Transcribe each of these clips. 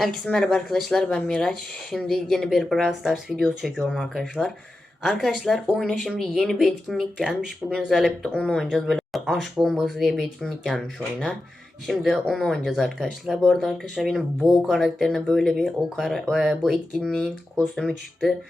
Herkese merhaba arkadaşlar ben Miraç. Şimdi yeni bir Brawl Stars videosu çekiyorum arkadaşlar. Arkadaşlar oyuna şimdi yeni bir etkinlik gelmiş. Bugün birlikte onu oynayacağız. Böyle aşk bombası diye bir etkinlik gelmiş oyuna. Şimdi onu oynayacağız arkadaşlar. Bu arada arkadaşlar benim Bo karakterine böyle bir o kara, e, bu etkinliğin kostümü çıktı.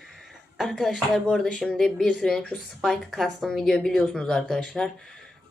Arkadaşlar bu arada şimdi bir benim şu Spike custom video biliyorsunuz arkadaşlar.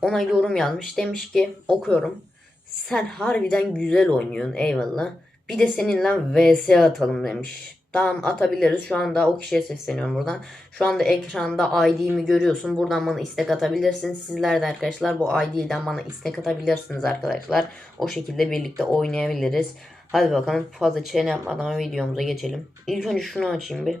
Ona yorum yazmış. Demiş ki okuyorum. Sen harbiden güzel oynuyorsun eyvallah. Bir de seninle vs atalım demiş. Tamam atabiliriz. Şu anda o kişiye sesleniyorum buradan. Şu anda ekranda ID'mi görüyorsun. Buradan bana istek atabilirsin. Sizler de arkadaşlar bu ID'den bana istek atabilirsiniz arkadaşlar. O şekilde birlikte oynayabiliriz. Hadi bakalım fazla çene yapmadan videomuza geçelim. İlk önce şunu açayım bir.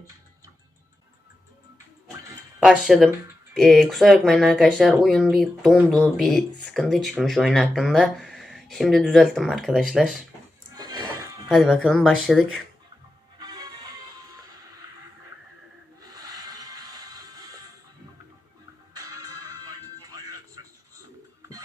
Başladım. Ee, kusura bakmayın arkadaşlar. Oyun bir dondu. Bir sıkıntı çıkmış oyun hakkında. Şimdi düzelttim arkadaşlar. Hadi bakalım başladık.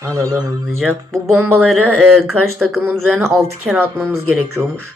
Alalım hızlıca. Bu bombaları e, karşı takımın üzerine 6 kere atmamız gerekiyormuş.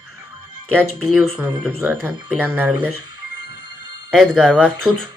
Gerçi biliyorsunuzdur zaten. Bilenler bilir. Edgar var. Tut.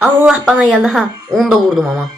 Allah bana geldi ha. Onu da vurdum ama.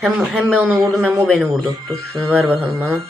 Hem, hem ben onu vurdum hem o beni vurdu. Dur şunu ver bakalım bana.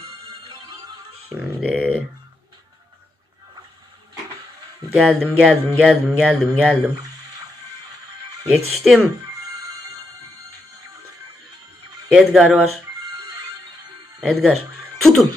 Şimdi geldim geldim geldim geldim geldim. Yetiştim. Edgar var. Edgar. Tutun.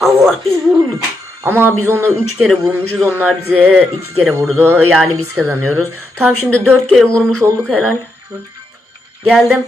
Allah biz vurulduk. Ama biz onları 3 kere vurmuşuz. Onlar bize 2 kere vurdu. Yani biz kazanıyoruz. Tam şimdi 4 kere vurmuş olduk helal. Geldim.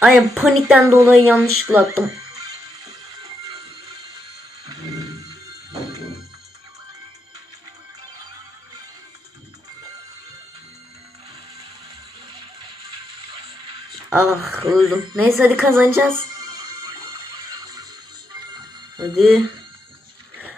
Ay panikten dolayı yanlışlıkla attım. Ah öldüm. Neyse hadi kazanacağız. Hadi.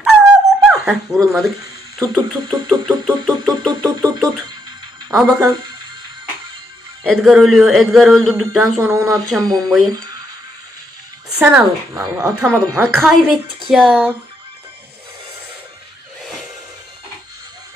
Aa, Heh, vurulmadık. Tut tut tut tut tut tut tut tut tut tut tut tut tut. Al bakalım. Edgar ölüyor. Edgar öldürdükten sonra ona atacağım bombayı. Sen al. Allah, atamadım. Ay, kaybettik ya.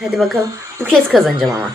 Hadi bakalım. Bu kez kazanacağım ama.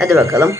Hadi bakalım.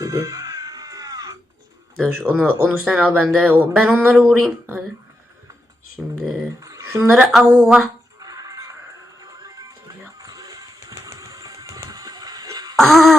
Dedi. Dur onu onu sen al ben de ben onları vurayım. Hadi. Şimdi şunları Allah. Geliyor. Ah!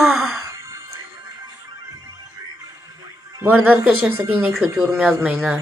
Bu arada arkadaşlar sakın yine kötü yorum yazmayın ha.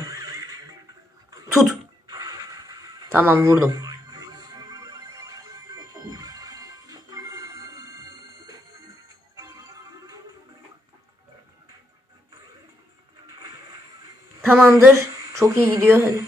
Tut. Tamam vurdum. Tamamdır. Çok iyi gidiyor hadi.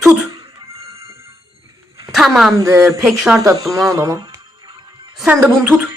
Tut. Tamamdır. Pek şart attım lan adama. Sen de bunu tut.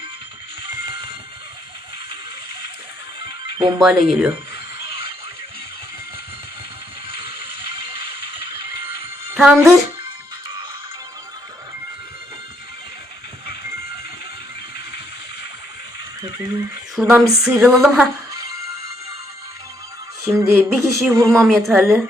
Bombayla geliyor. Tamamdır. Şuradan bir sıyrılalım ha. Şimdi bir kişiyi vurmam yeterli.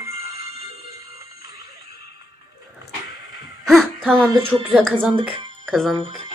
Hah tamamdır çok güzel kazandık. Kazandık.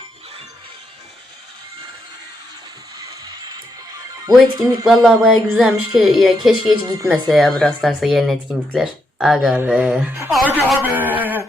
Bu etkinlik vallahi baya güzelmiş ki ya keşke hiç gitmese ya Brawl Stars'a gelen etkinlikler. Aga be. Aga be!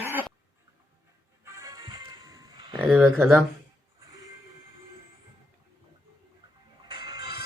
Hadi bakalım.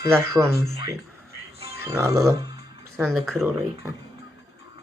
Silah şu olmuş. Şunu alalım. Sen de kır orayı. Heh.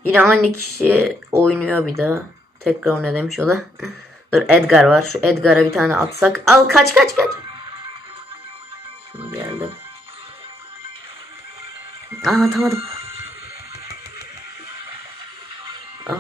Yine aynı kişi oynuyor bir daha. Tekrar ne demiş o da. Dur Edgar var. Şu Edgar'a bir tane atsak. Al kaç kaç kaç. Aa atamadım. Ah.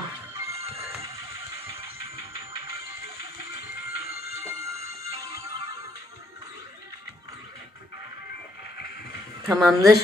Tamamdır.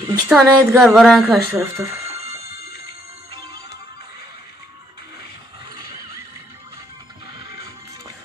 İki tane Edgar var ha karşı tarafta.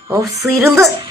Of sıyrıldı.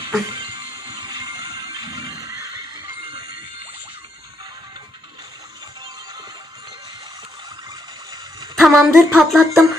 Tamamdır patlattım.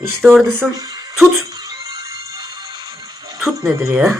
İşte oradasın. Tut. Tut nedir ya?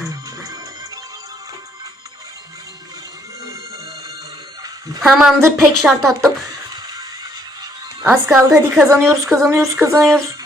Tamamdır pek şart attım. Az kaldı hadi kazanıyoruz kazanıyoruz kazanıyoruz.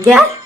Gel.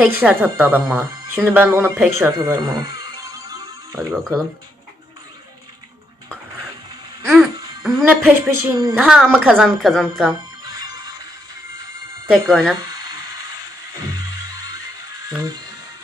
Pek şart attı adam bana. Şimdi ben de ona pek şart atarım ama. Hadi bakalım. Hmm, Ne peş peşin. Ha ama kazandık kazandık tamam. Tek oyna.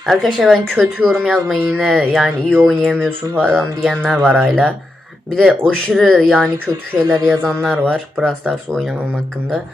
Arkadaşlar ben kötü yorum yazmayın yine yani iyi oynayamıyorsun falan diyenler var hala. Bir de aşırı yani kötü şeyler yazanlar var Brawl Stars oynamam hakkında.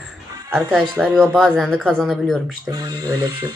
Arkadaşlar yo bazen de kazanabiliyorum işte yani böyle bir şey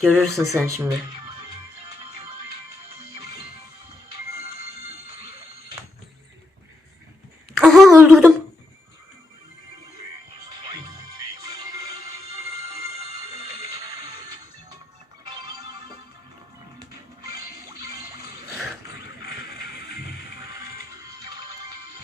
Görürsün sen şimdi. Aha öldürdüm.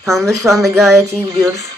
Tamamdır şu anda gayet iyi gidiyoruz.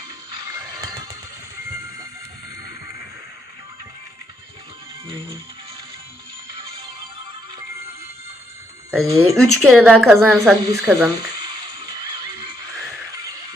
Hadi 3 kere daha kazanırsak biz kazandık.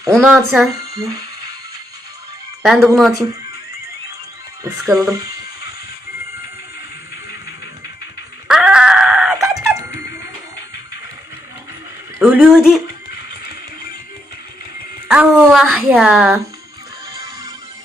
Onu at sen. Ben de bunu atayım. Iskaladım. Aa, kaç kaç. Ölüyor hadi. Allah ya.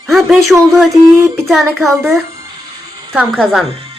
Ha 5 oldu hadi. Bir tane kaldı. Tam kazandık.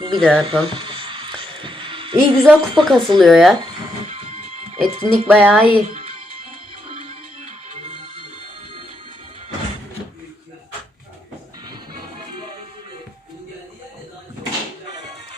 Bir daha yapalım. İyi güzel kupa kasılıyor ya. Etkinlik bayağı iyi.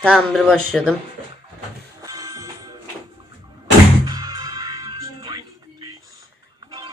Tamamdır başladım.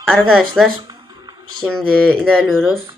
Arkadaşlar şimdi ilerliyoruz.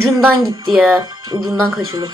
Ucundan gitti ya. Ucundan kaçırdım.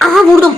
Aha vurdum.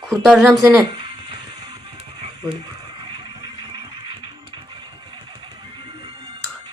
Kurtaracağım seni.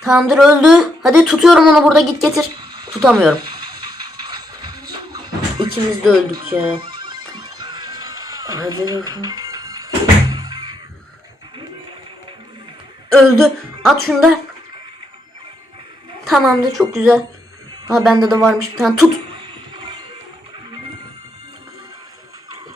Tamamdır öldü. Hadi tutuyorum onu burada git getir. Tutamıyorum. İkimiz de öldük ya. Hadi bakalım. Öldü. At şunu da. Tamamdır çok güzel. Ha bende de varmış bir tane. Tut.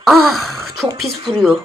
Ah çok pis vuruyor.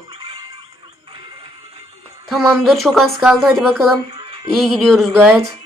Tamamdır çok az kaldı hadi bakalım. İyi gidiyoruz gayet.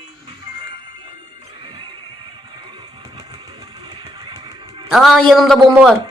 Aa yanımda bomba var.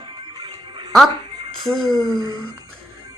Attı.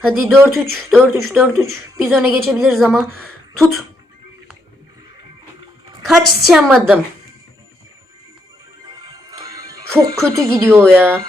Hadi 4-3 4-3 4-3. Biz öne geçebiliriz ama. Tut. Kaçamadım. Çok kötü gidiyor ya.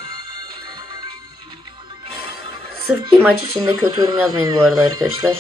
Sırf bir maç içinde kötü yorum yazmayın bu arada arkadaşlar.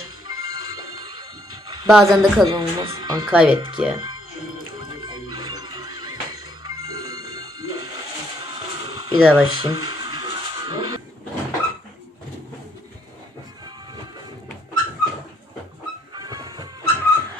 Bazen de kazanılmaz. Aa, kaybettik ya. Bir daha başlayayım.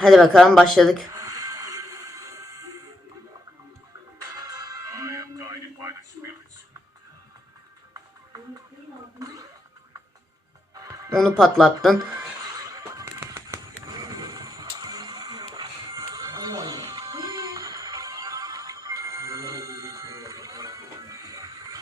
Hadi bakalım başladık. Onu patlattın.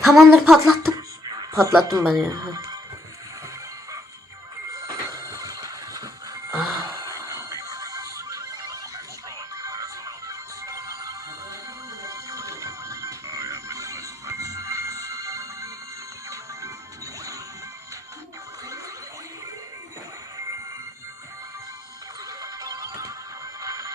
Tamamdır patlattım. Patlattım ben ya.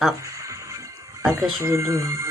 Aa, ya.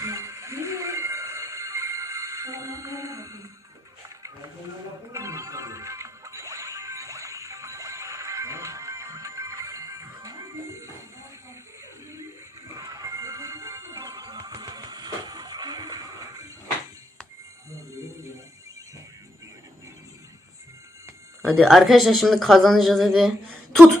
Hadi arkadaşlar şimdi kazanacağız hadi. Tut.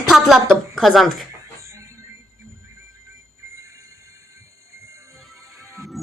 E, Patlattım. Kazandık.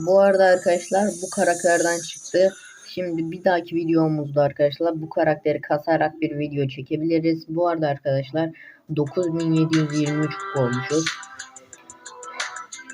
Bu arada arkadaşlar bu karakterden çıktı. Şimdi bir dahaki videomuzda arkadaşlar bu karakteri kasarak bir video çekebiliriz. Bu arada arkadaşlar 9723 olmuşuz.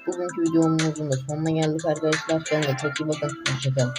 Bugünkü videomuzun da sonuna geldik arkadaşlar. Kendinize çok iyi bakın. Hoşçakalın.